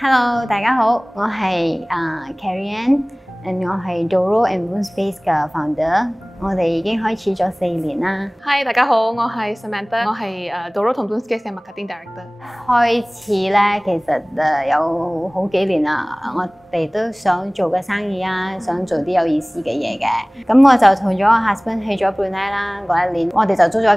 Hello，大家好，我係啊 Carrie Ann，誒我係 Doro and Moon Space 嘅 founder，我哋已經開始咗四年啦。Hi，大家好，我係 Samantha，我係誒 Doro 同 Bloomscape 嘅 Marketing Director。開始咧，其實誒有好幾年啦，我哋都想做嘅生意啊，想做啲有意思嘅嘢嘅。咁我就同咗我 husband 去咗 Brunei 啦，嗰一年我哋就租咗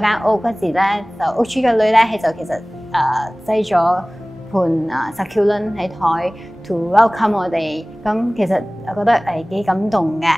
間屋，嗰時咧就屋主嘅女咧，佢就其實誒擠咗盤啊 succulent 喺台 to welcome 我哋。咁其實我覺得誒幾感動嘅。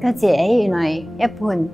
跟住誒原來一盤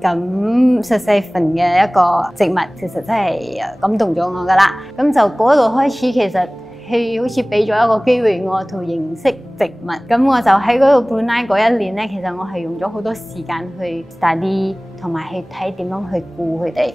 咁細細份嘅一個植物，其實真係感動咗我噶啦。咁就嗰度開始，其實佢好似俾咗一個機會我去認識植物。咁我就喺嗰度半拉嗰一年咧，其實我係用咗好多時間去 study 同埋去睇點樣去顧佢哋。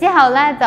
之後咧就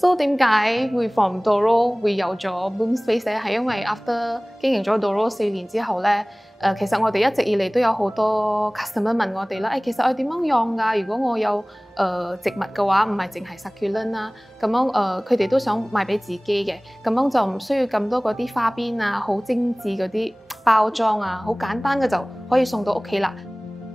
So 點解會 from Doro 會有咗 Boomspace 咧？係因為 after 經營咗 Doro 四年之後咧，誒、其實我哋一直以嚟都有好多 customer 問我哋啦，誒、其實我點樣用㗎？如果我有誒、呃植物嘅話，唔係淨係 succulent 啦，咁樣誒佢哋都想賣俾自己嘅，咁樣就唔需要咁多嗰啲花邊啊，好精緻嗰啲包裝啊，好簡單嘅就可以送到屋企啦。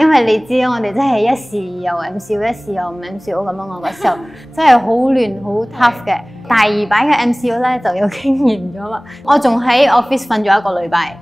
因為你知我哋真係一時又 MCO，一時又唔 MCO 咁樣，我嗰時候真係好亂好 tough 嘅。第二版嘅 MCO 咧就有經驗咗啦。我仲喺 office 瞓咗一個禮拜，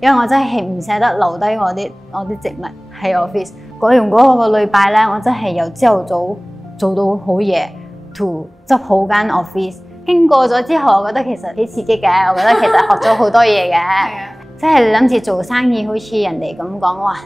因為我真係唔捨得留低我啲我啲植物喺 office。過完嗰個禮拜咧，我真係由朝頭早做到好夜，to 執好間 office。經過咗之後，我覺得其實幾刺激嘅。我覺得其實學咗好多嘢嘅。啊，即係你諗住做生意，好似人哋咁講，哇！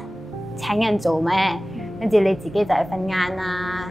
請人做咩？跟住你自己就係瞓晏啦，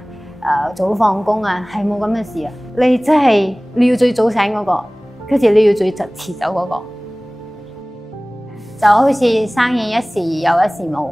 誒、早放工啊，係冇咁嘅事啊！你真係你要最早醒嗰、個，跟住你要最遲遲走嗰、個，就好似生意一時有一時冇，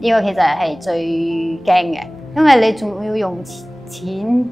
呢、個其實係最驚嘅，因為你仲要用錢錢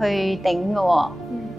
去頂嘅喎。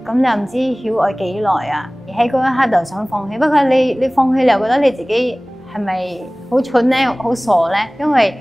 咁你又唔知曉愛幾耐啊？而喺嗰一刻就想放棄，不過你你放棄你又覺得你自己係咪好蠢咧、好傻咧？因為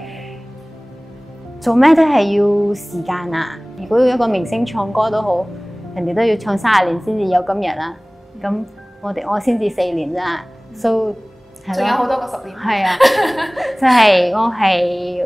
做咩都係要時間啊！如果一個明星唱歌都好，人哋都要唱三十年先至有今日啦。咁我哋我先至四年咋，so 係仲有好，多個十年。係啊，即係我係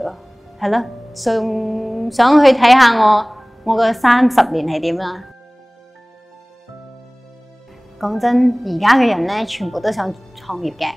係咯，想想去睇下我我嘅三十年係點啦。講真，而家嘅人咧，全部都想創業嘅，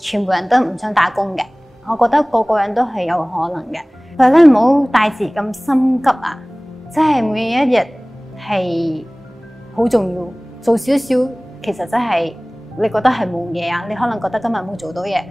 全部人都唔想打工嘅。我覺得個個人都係有可能嘅，但係咧唔好大自咁心急啊！即係每一日係好重要，做少少其實真係你覺得係冇嘢啊，你可能覺得今日冇做到嘢，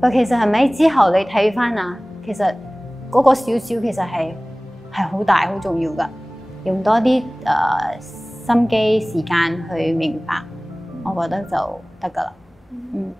但其實係咪之後你睇翻啊，其實嗰個少少其實係係好大好重要噶，用多啲誒、心機時間去明白，我覺得就得噶啦。嗯。